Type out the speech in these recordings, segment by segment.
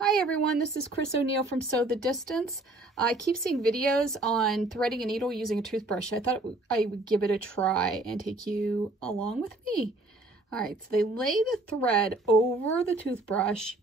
Hi everyone, this is Chris O'Neill from Sew the Distance. I keep seeing videos on threading a needle using a toothbrush. I thought I would give it a try and take you along with me. All right, so they lay the thread over the toothbrush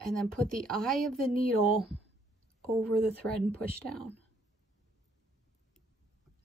and then put the eye of the needle over the thread and push down.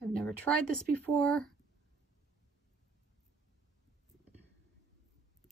I've never tried this before.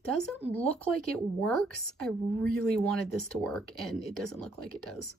Doesn't look like it works. I really wanted this to work and it doesn't look like it does.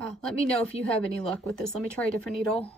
Uh, let me know if you have any luck with this. Let me try a different needle.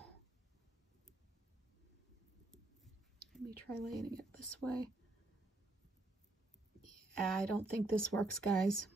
Let me try laying it this way. Yeah, I don't think this works, guys.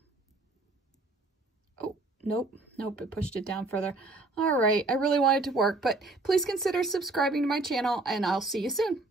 Oh, nope, nope, it pushed it down further. All right, I really wanted to work, but please consider subscribing to my channel and I'll see you soon.